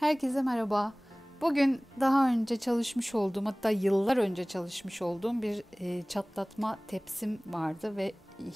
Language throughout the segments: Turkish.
Herkese merhaba. Bugün daha önce çalışmış olduğum hatta yıllar önce çalışmış olduğum bir e, çatlatma tepsim vardı ve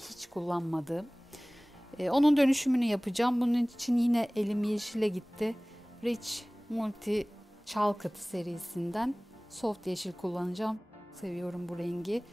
hiç kullanmadığım. E, onun dönüşümünü yapacağım. Bunun için yine elim yeşile gitti. Rich Multi Çalkıt serisinden soft yeşil kullanacağım. Seviyorum bu rengi.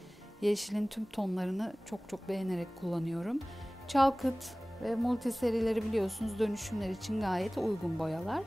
Yeşilin tüm tonlarını çok çok beğenerek kullanıyorum. Çalkıt ve multi serileri biliyorsunuz dönüşümler için gayet uygun boyalar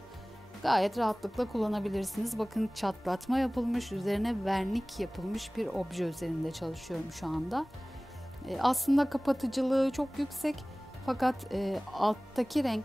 gayet rahatlıkla kullanabilirsiniz. Bakın çatlatma yapılmış, üzerine vernik yapılmış bir obje üzerinde çalışıyorum şu anda. E, aslında kapatıcılığı çok yüksek fakat e, alttaki renk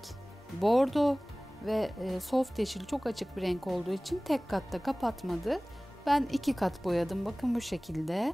bordo ve e, soft yeşil çok açık bir renk olduğu için tek katta kapatmadı. Ben iki kat boyadım. Bakın bu şekilde.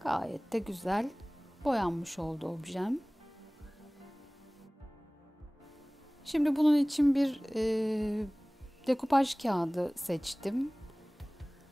Gayet de güzel boyanmış oldu objem. Şimdi bunun için bir e, dekupaj kağıdı seçtim.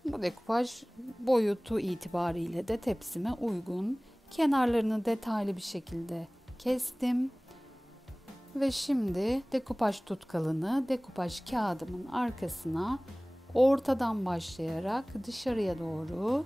Bu dekupaj boyutu itibariyle de tepsime uygun. Kenarlarını detaylı bir şekilde kestim. Ve şimdi dekupaj tutkalını dekupaj kağıdımın arkasına ortadan başlayarak dışarıya doğru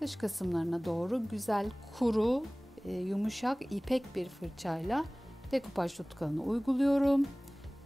dış kısımlarına doğru güzel kuru e, yumuşak ipek bir fırçayla dekupaj tutkalını uyguluyorum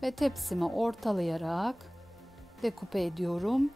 ve tepsimi ortalayarak dekupe ediyorum.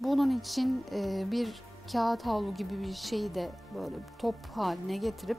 Bunun için e, bir kağıt havlu gibi bir şeyi de böyle top haline getirip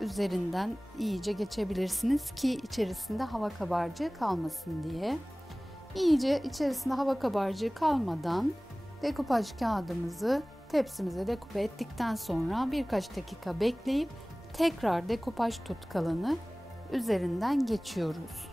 üzerinden iyice geçebilirsiniz ki içerisinde hava kabarcığı kalmasın diye. İyice içerisinde hava kabarcığı kalmadan dekupaj kağıdımızı tepsimize dekupe ettikten sonra birkaç dakika bekleyip tekrar dekupaj tutkalını üzerinden geçiyoruz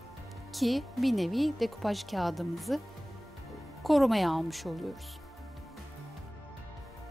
ki bir nevi dekupaj kağıdımızı korumaya almış oluyoruz.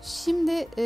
Şimdi e,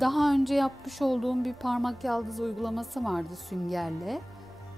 daha önce yapmış olduğum bir parmak yaldız uygulaması vardı süngerle.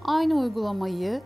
Aynı uygulamayı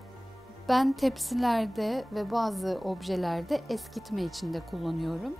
ben tepsilerde ve bazı objelerde eskitme için de kullanıyorum.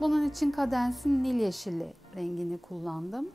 Bunun için kadensin nil yeşili rengini kullandım.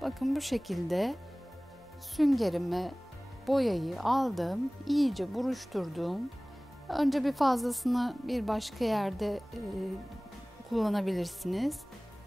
Bakın bu şekilde süngerime boyayı aldım, iyice buruşturdum Önce bir fazlasını bir başka yerde e, kullanabilirsiniz.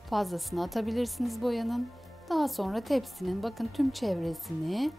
Fazlasını atabilirsiniz boyanın. Daha sonra tepsinin bakın tüm çevresini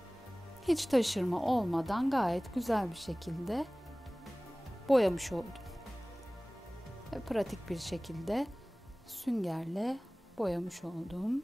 hiç taşırma olmadan gayet güzel bir şekilde boyamış oldum. Ve pratik bir şekilde süngerle boyamış oldum.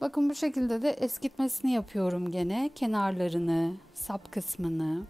Bakın bu şekilde de eskitmesini yapıyorum gene. Kenarlarını, sap kısmını,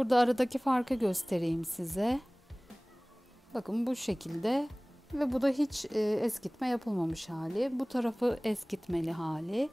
Burada aradaki farkı göstereyim size. Bakın bu şekilde ve bu da hiç e, eskitme yapılmamış hali. Bu tarafı eskitmeli hali.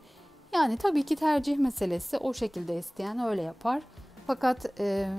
Yani tabii ki tercih meselesi. O şekilde isteyen öyle yapar. Fakat e,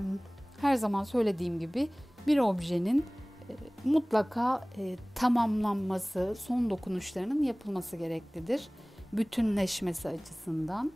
her zaman söylediğim gibi bir objenin e, mutlaka e, tamamlanması, son dokunuşlarının yapılması gereklidir. Bütünleşmesi açısından.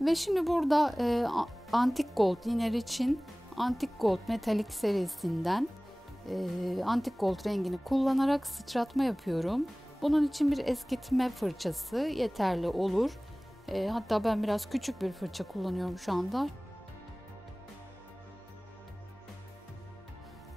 Ve şimdi burada e, Antik Gold yine Rich'in Antik Gold Metalik serisinden e, Antik Gold rengini kullanarak sıçratma yapıyorum. Bunun için bir eskitme fırçası yeterli olur. E, hatta ben biraz küçük bir fırça kullanıyorum şu anda.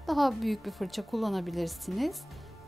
Daha büyük bir fırça kullanabilirsiniz.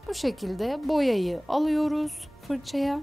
Bu şekilde boyayı alıyoruz fırçaya.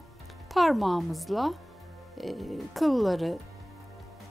Parmağımızla e, kılları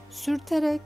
sürterek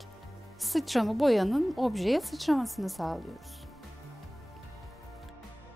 sıçrama boyanın objeye sıçramasını sağlıyoruz.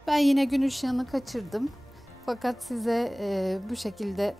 Ben yine gün ışığını kaçırdım. Fakat size e, bu şekilde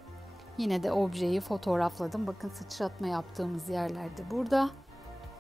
yine de objeyi fotoğrafladım. Bakın sıçratma yaptığımız yerlerde burada.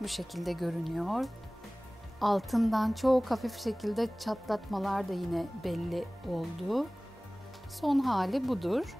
Bu şekilde görünüyor. Altından çok hafif şekilde çatlatmalar da yine belli oldu. Son hali budur.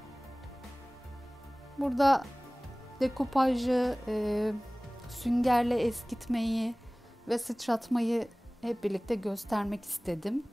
Burada dekupajı, e, süngerle eskitmeyi ve sıçratmayı hep birlikte göstermek istedim.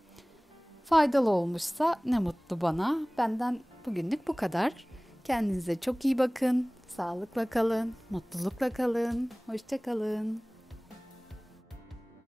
Faydalı olmuşsa ne mutlu bana. Benden bugünlük bu kadar. Kendinize çok iyi bakın. Sağlıkla kalın, mutlulukla kalın. Hoşçakalın.